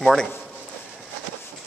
morning.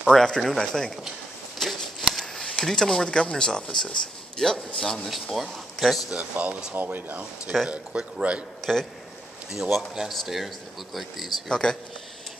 Or afternoon, I think. Could you tell me where the governor's office is? Yep, it's on this floor. Okay. Just uh, follow this hallway down, take Okay. a quick right, Okay, and you'll walk past stairs that look like these here. okay,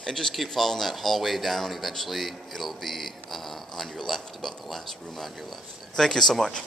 And just keep following that hallway down. Eventually, it'll be uh, on your left, about the last room on your left there. thank you so much.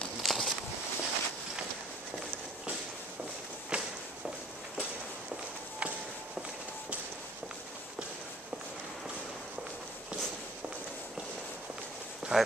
Hi.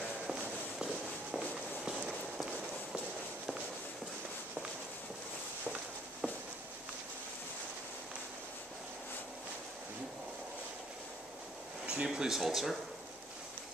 Can you please hold, sir?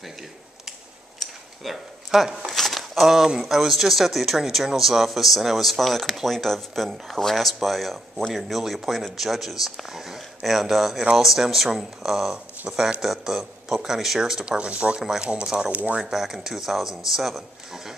Thank you. There. Hi. Um, I was just at the Attorney General's office and I was filing a complaint. I've been harassed by uh, one of your newly appointed judges. Okay. And uh, it all stems from uh, the fact that the Pope County Sheriff's Department broke into my home without a warrant back in 2007. Okay.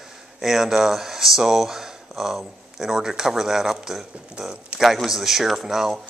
And uh, so, um, in order to cover that up, the, the guy who's the sheriff now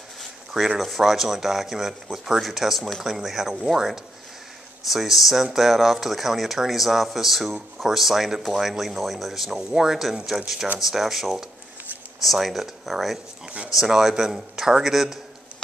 created a fraudulent document with perjured testimony claiming they had a warrant. So he sent that off to the county attorney's office, who, of course, signed it blindly, knowing there's no warrant, and Judge Jon Stafsholt signed it. All right. Okay. So now I've been targeted,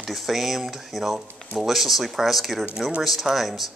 defamed, you know, maliciously prosecuted numerous times.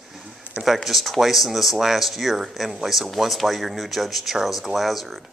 In fact, just twice in this last year, and like I said, once by your new judge, Charles Glasrud.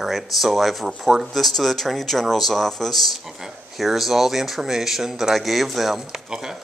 All right, so I've reported this to the Attorney General's office. Okay. Here's all the information that I gave them. Okay.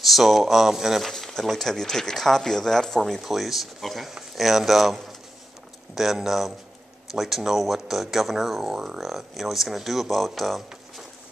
So, um, and I'd- like to have you take a copy of that for me, please. Okay. And um, then um, I'd like to know what the governor or, uh, you know, he's going to do about um,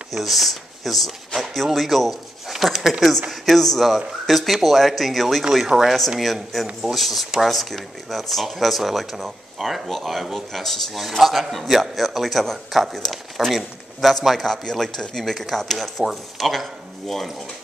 his, his uh, illegal, his, his, uh, his people acting illegally harassing me and, and maliciously prosecuting me. That's, Okay. that's what I'd like to know. All right. Well, I will pass this along to the staff member. Yeah, yeah, I'd like to have a copy of that. I mean, that's my copy. I'd like to you make a copy of that for me. Okay. One moment.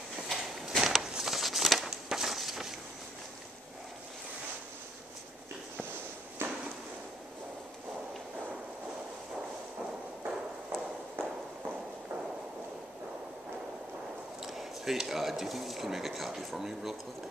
Hey, uh, do you think you can make a copy for me real quick?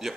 Yep.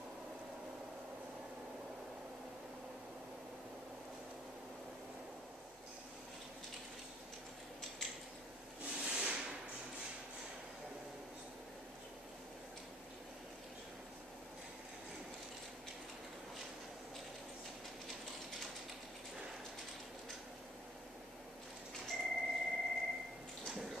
There we go.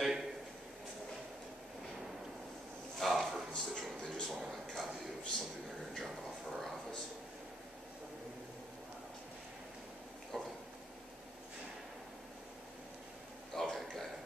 Hey. Uh, for constituent, they just want a copy of something they're gonna drop off for our office. Okay. Okay, got it.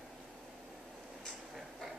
Alright, bye.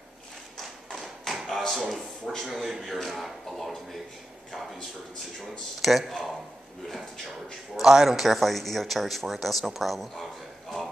Uh, so unfortunately, we are not allowed to make copies for constituents. Okay. Um, we would have to charge for it. I don't care if I you got to charge for it. That's no problem. Okay, um,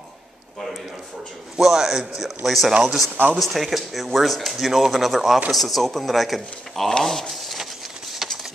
but I mean, unfortunately. Well, I, like I said, I'll just I'll just take it. Where's do you know of another office that's open that I could? Um,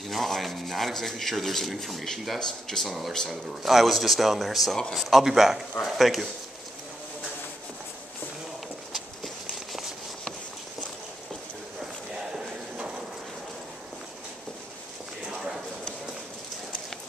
you know, I'm not exactly sure. There's an information desk just on the other side of the room. I was just down there, so Okay. I'll be back. All right. Thank you.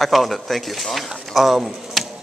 I found it. Thank you. Um,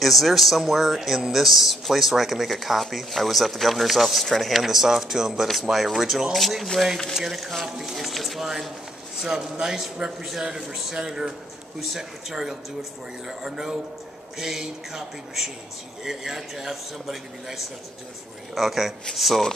is there somewhere in this place where I can make a copy? I was at the governor's office trying to hand this off to him, but it's my original. Only way to get a copy is to find some nice representative or senator whose secretary will do it for you. There are no paid copy machines. You, you have to have somebody to be nice enough to do it for you. Okay, so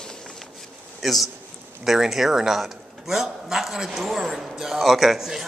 is they're in here or not? Well, knock on a door and uh, Okay. say,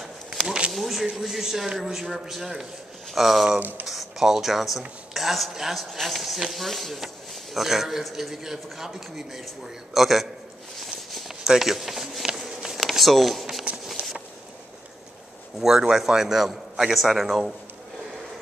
who's your who's your senator? Who's your representative? Um, Paul Johnson. Ask ask ask the same person if if, Okay. there- if, if, you if a copy can be made for you. Okay. Thank you. So, where do I find them? I guess I don't know.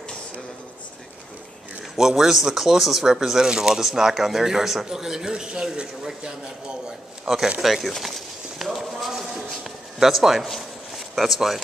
So let's take a look here. Well, where's the closest representative? I'll just knock on their The door, sir. Okay, the nearest senators are right down that hallway. Okay, thank you. No promises. That's fine. That's fine.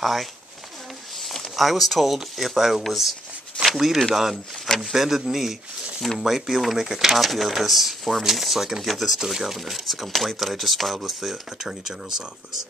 Hi. I was told if I was pleated on, on bended knee, you might be able to make a copy of this for me so I can give this to the governor. It's a complaint that I just filed with the Attorney General's office.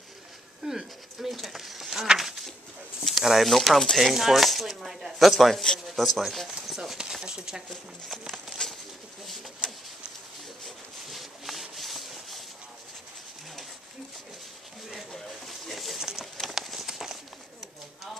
Hmm, Let me check. Um, And I have no problem paying for it. actually my desk. That's fine. It's in the That's fine. So I should check with him.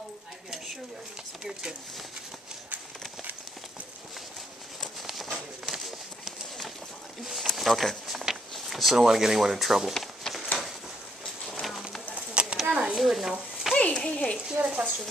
And see if he'll be okay. Sure, you're good. Okay. Just don't want to get anyone in trouble. No, no, you would know. Hey, hey, hey, you had a question.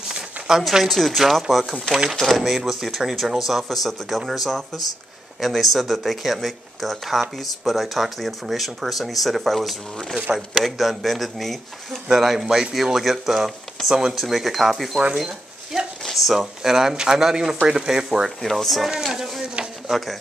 I'm trying to drop a complaint that I made with the Attorney General's office at the governor's office, and they said that they can't make uh, copies, but I talked to the information person. He said if I was, if I begged on bended knee, that I might be able to get uh, someone to make a copy for me. Yep. So, and I'm, I'm not even afraid to pay for it, you know, so, No, no, no, don't worry about it. okay.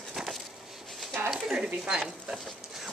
Yeah, I figured it'd be fine, but.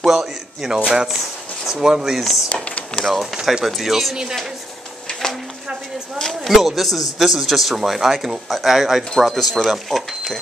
Well, you know, that's, it's one of these, you know, type of deals. Do you need that res- um, copied as well? or- No, this is, this is just for mine. I can, I, I I brought this for them. Oh, okay.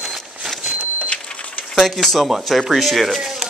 Thank you so much. I appreciate You're it.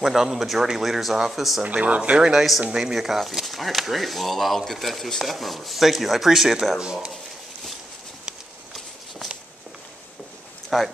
Went down to the majority leader's office and they were oh, very nice and made me a copy. All right, great. Well, I'll get that to a staff member. Thank you. I appreciate that. You're welcome. Hi.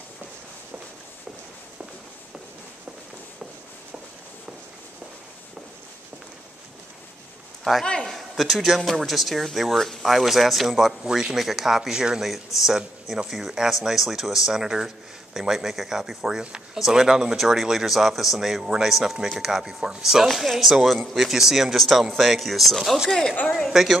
Hi. Hi. The two gentlemen were just here. They were, I was asking them about where you can make a copy here, and they said, you know, if you ask nicely to a senator, they might make a copy for you. So I went down to the majority leader's office, and they were nice enough to make a copy for me. So, Okay. so when, if you see them, just tell them thank you. So, Okay, all right. thank you.